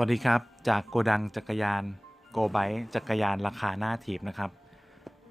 วัสดีครับ จากโกดังจักรยานโกไบจักรยานราคาหน้าถีบนะครับ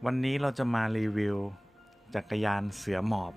วันนี้เราจะมารีวิว จักรยานเสือหมอบ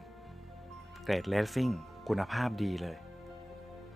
เกรดเลสซิ่งคุณภาพดีเลย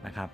นะครับ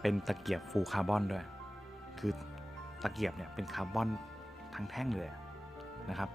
เป็นตะเกียบฟูคาร์บอนด้วย คือตะเกียบเนี่ยเป็นคาร์บอนทั้งแท่งเลยนะครับ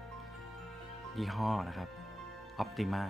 ยี่ห้อนะครับ Optima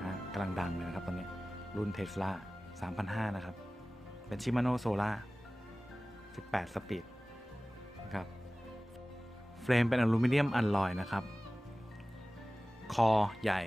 นะกำลังดังเลยนะครับตอนนี้รุ่นเทสลา3,500 นะครับ เป็นชิมาโนโซล่า18 สปีดนะครับ เฟรมเป็นอลูมิเนียมอัลลอยนะครับ คอใหญ่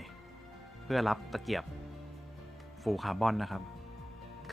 เพื่อรับตะเกียบฟูคาร์บอนนะครับ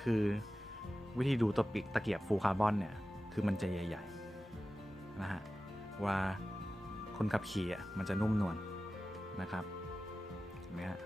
คือวิธีดูตัวปีกตะเกียบฟูคาร์บอนเนี่ย คือมันจะใหญ่ๆนะฮะว่าคนขับขี่อะมันจะนุ่มนวลนะครับเห็นไหมฮะ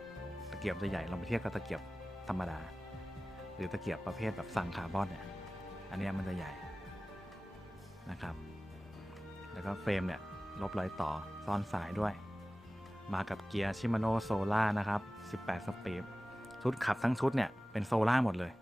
ตะเกียบจะใหญ่เราไปเทียบกับตะเกียบธรรมดา หรือตะเกียบประเภทแบบสังคาร์บอนเนี่ย อันนี้มันจะใหญ่นะครับ แล้วก็เฟรมเนี่ยลบรอยต่อซ่อนสายด้วย มากับเกียร์ชิมาโนโซล่านะครับ 18 สปีดชุดขับทั้งชุดเนี่ยเป็นโซล่าหมดเลย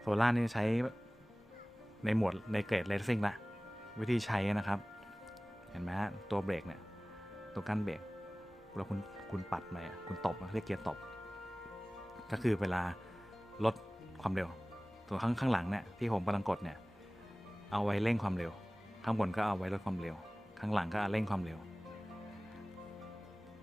โซล่านี่ใช้ในหมวดในเกรดเลสซิ่งละวิธีใช้นะครับ เห็นไหมฮะตัวเบรกเนี่ย ตัวกั้นเบรกเวลาคุณคุณปัดไปอะคุณตบเรียกเกียร์ตบ ก็คือเวลา ลดความเร็วตัวข้างข้างหลังเนี่ยที่ผมกำลังกดเนี่ยเอาไว้เร่งความเร็ว ข้างบนก็เอาไว้ลดความเร็ว ข้างหลังก็เอาเร่งความเร็ว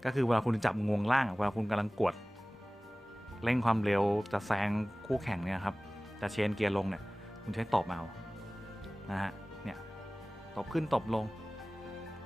ก็คือเวลาคุณจับงวงล่างเวลาคุณกำลังกดเร่งความเร็วจะแซงคู่แข่งเนี่ยครับจะเชนเกียร์ลงเนี่ยคุณใช้ตบเอานะฮะเนี่ยตบขึ้นตบลง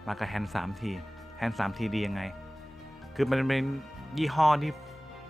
มากับแฮนด์สามทีแฮนด์สามทีดียังไง คือมันเป็นยี่ห้อที่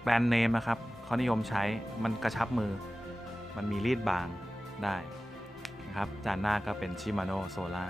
แบรนด์เนมนะครับ เขานิยมใช้มันกระชับมือ มันมีรีดบางได้นะครับจานหน้าก็เป็นชิมาโนโซล่า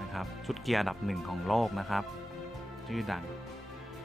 นะครับชุดเกียร์ดับหนึ่งของโลกนะครับ ชื่อดัง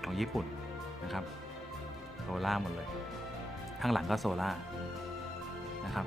ของญี่ปุ่นนะครับโซล่าหมดเลย ข้างหลังก็โซล่านะครับ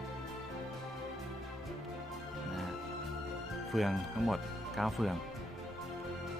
นะฮะเฟืองทั้งหมด 9 เฟือง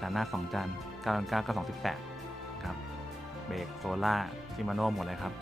จานหน้า 2 จาน9 9ก็ 28 ครับ เบรกโซล่า ชิมาโน่หมดเลยครับ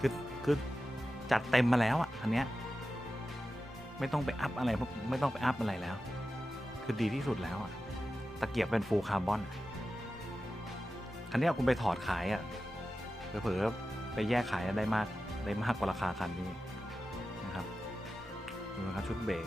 คือคือจัดเต็มมาแล้วอะอันเนี้ยไม่ต้องไปอัพอะไรไม่ต้องไปอัพอะไรแล้ว คือดีที่สุดแล้วอะตะเกียบเป็นฟูลคาร์บอนคันนี้คุณไปถอดขายอะเผลอๆไปแยกขายได้มากได้มากกว่าราคาคันนี้นะครับดูนะครับชุดเบรก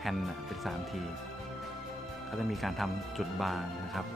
แฮนด์เป็น3ทีเขาจะมีการทำจุดบางนะครับ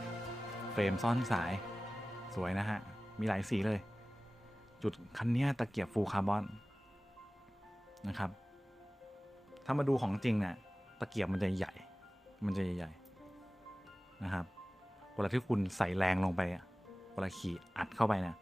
เฟรมซ่อนสายสวยนะฮะ มีหลายสีเลย จุดคันนี้ตะเกียบฟูคาร์บอนนะครับ ถ้ามาดูของจริงเนี่ยตะเกียบมันจะใหญ่ มันจะใหญ่ๆนะครับเวลาที่คุณใส่แรงลงไปอะเวลาขี่อัดเข้าไปเนี่ย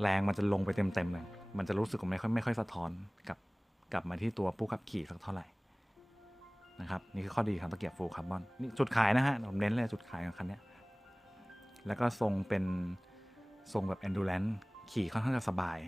แรงมันจะลงไปเต็มๆเลย มันจะรู้สึกว่าไม่ค่อยไม่ค่อยสะท้อนกับกลับมาที่ตัวผู้ขับขี่สักเท่าไหร่นะครับนี่คือข้อดีของตะเกียบฟูคาร์บอนนี่จุดขายนะฮะผมเน้นเลยจุดขายของคันนี้แล้วก็ทรงเป็นทรงแบบ endurance ขี่ค่อนข้างจะสบาย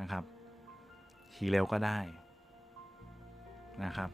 นะครับ ขี่เร็วก็ได้นะครับ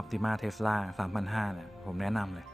Optima Tesla 3,500เนี่ยผมแนะนำเลย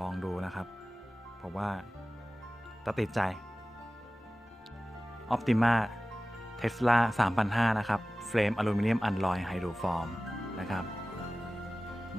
ลองดูนะครับ ผมว่าจะติดใจ Optima Tesla 3,500 นะครับ เฟรมอลูมิเนียมอัลลอยไฮโดรฟอร์มนะครับ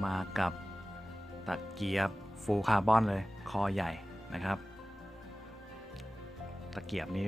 มากับตะเกียบฟูลคาร์บอนเลย คอใหญ่นะครับ ตะเกียบนี้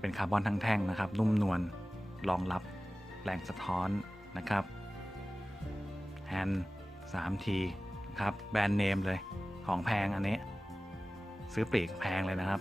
เป็นคาร์บอนทั้งแท่งนะครับ นุ่มนวลรองรับแรงสะท้อนนะครับแฮนด์3ทีครับ แบรนด์เนมเลยของแพงอันนี้ ซื้อปลีกแพงเลยนะครับ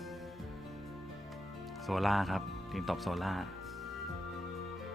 โซล่าครับติงตบโซล่า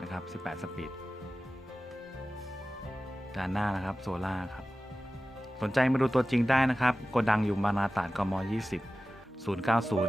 นะครับ 18 สปีดจานหน้านะครับโซล่าครับ สนใจมาดูตัวจริงได้นะครับโกดังอยู่มานาตาดกม 20 090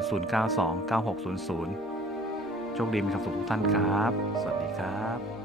092 9600 โชคดีมีความสุขทุกท่านครับ สวัสดีครับ